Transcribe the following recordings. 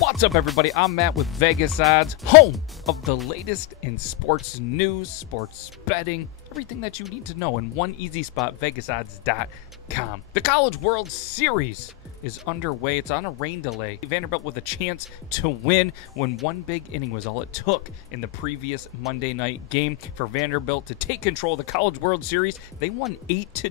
What's up, everybody? I'm Matt with Vegas Odds, home of the latest in sports news, sports betting, everything that you need to know in one easy spot, vegasodds.com. The College World Series is underway. It's on a rain delay. Vanderbilt with a chance to win when one big inning was all it took in the previous Monday night game for Vanderbilt to take control of the College World Series. They won 8 to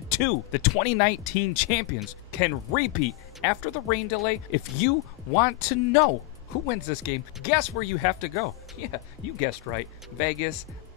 2. The 2019 champions can repeat after the rain delay. If you want to know who wins this game, guess where you have to go. Yeah, you guessed right.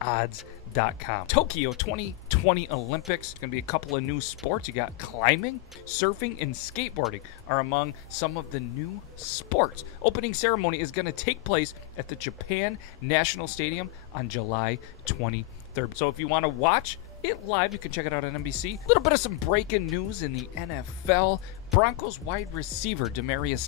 VegasOdds.com. Tokyo 2020 Olympics. Going to be a couple of new sports. You got climbing, surfing, and skateboarding are among some of the new sports. Opening ceremony is going to take place at the Japan National Stadium on July 23rd. So if you want to watch, it live. You can check it out on NBC. A little bit of some breaking news in the NFL. Broncos wide receiver Demaryius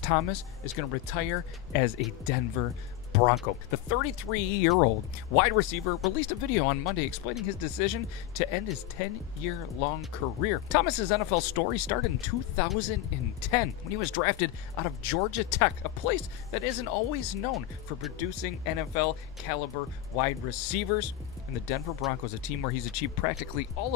Thomas is going to retire as a Denver Bronco. The 33 year old wide receiver released a video on Monday explaining his decision to end his 10 year long career. Thomas's NFL story started in 2010 when he was drafted out of Georgia Tech, a place that isn't always known for producing NFL caliber wide receivers. And the Denver Broncos, a team where he's achieved practically all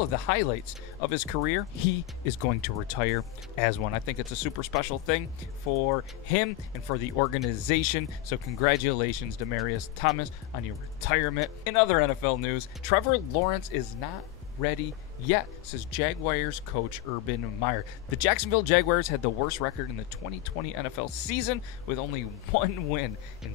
of the highlights of his career, he is going to retire as one. I think it's a super special thing for him and for the organization. So, congratulations Demaryius Thomas, on your retirement. In other NFL news, Trevor Lawrence is not ready yet, says Jaguars coach Urban Meyer. The Jacksonville Jaguars had the worst record in the 2020 NFL season with only one win in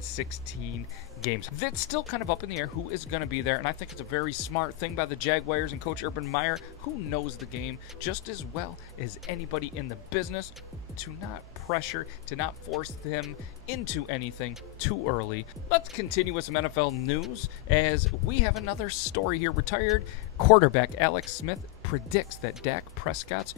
16 games. That's still kind of up in the air who is going to be there, and I think it's a very smart thing by the Jaguars and coach Urban Meyer, who knows the game just as well as anybody in the business, to not pressure, to not force them into anything too early. Let's continue with some NFL news as we have another story here. Retired quarterback Alex Smith predicts that Dak Prescott's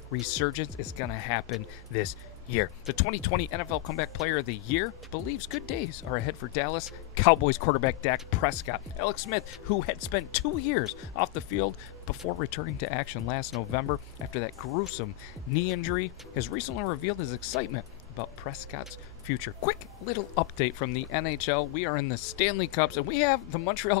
resurgence is going to happen this year. The 2020 NFL Comeback Player of the Year believes good days are ahead for Dallas Cowboys quarterback Dak Prescott. Alex Smith, who had spent two years off the field before returning to action last November after that gruesome knee injury, has recently revealed his excitement about Prescott's future. Quick little update from the NHL. We are in the Stanley Cups and we have the Montreal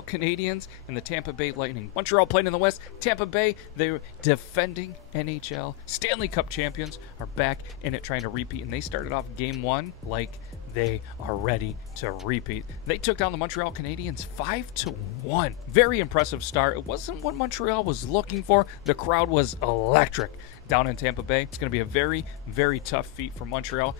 Canadiens and the Tampa Bay Lightning. Montreal playing in the West, Tampa Bay, they're defending NHL Stanley Cup champions, are back in it trying to repeat. And they started off game one like they are ready to repeat. They took down the Montreal Canadiens 5 to 1. Very impressive start. It wasn't what Montreal was looking for. The crowd was electric down in Tampa Bay. It's going to be a very, very tough feat for Montreal,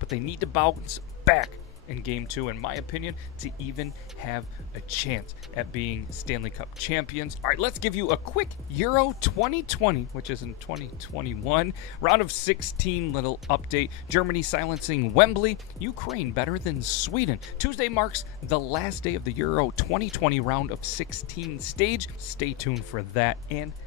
but they need to bounce back in game two, in my opinion, to even have a chance at being Stanley Cup champions. All right, let's give you a quick Euro 2020, which is in 2021, round of 16 little update. Germany silencing Wembley, Ukraine better than Sweden. Tuesday marks the last day of the Euro 2020 round of 16 stage. Stay tuned for that and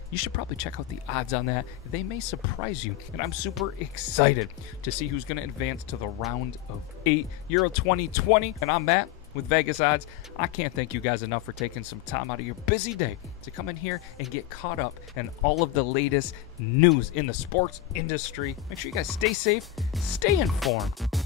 you should probably check out the odds on that. They may surprise you, and I'm super excited to see who's going to advance to the round of eight. Euro 2020, and I'm Matt with Vegas Odds. I can't thank you guys enough for taking some time out of your busy day to come in here and get caught up in all of the latest news in the sports industry. Make sure you guys stay safe, stay informed.